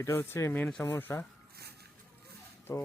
এটা হচ্ছে মেন সমস্যা। তো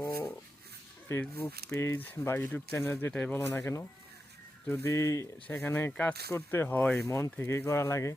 ফেসবুক পেজ বা ইউটিউব চ্যানেল যেটাই বলো না কেন, যদি সেখানে কাজ করতে হয়, মন থেকেই করা লাগে,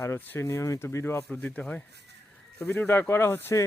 আর হচ্ছে নিয়মিত ভিডিও আপলোড দিতে হয়, তো ভিডিওটা করা হচ্ছে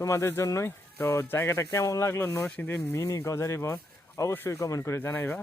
তোমাদের জন্যই। তো জায়গাটা কেমন লাগল নরসিংদীর মিনি গজারি বন, অবশ্যই কমেন্ট করে জানাইবা।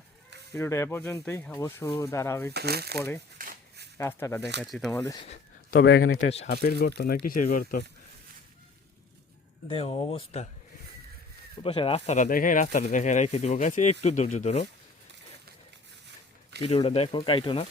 ভিডিওটা এ পর্যন্তই, অবশ্য দাঁড়াও একটু পরে রাস্তাটা দেখাচ্ছি তোমাদের। তবে এখানে একটা সাপের গর্ত না কিসের গর্ত? দেহ অবস্থা। ওপাশে রাস্তাটা দেখাই রাস্তাটা দেখে রেখে দিব গাছে একটু ধৈর্য ধরো। ভিডিওটা দেখো কাইটো না।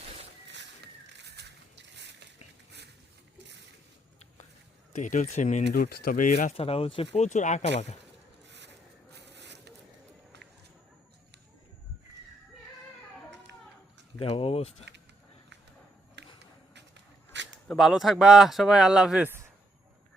তো এটা হচ্ছে মেন রুট তবে এই রাস্তাটা হচ্ছে প্রচুর আঁকা বাঁকা দেখো অবস্থা। তো ভালো থাকবা সবাই আল্লাহ হাফেজ।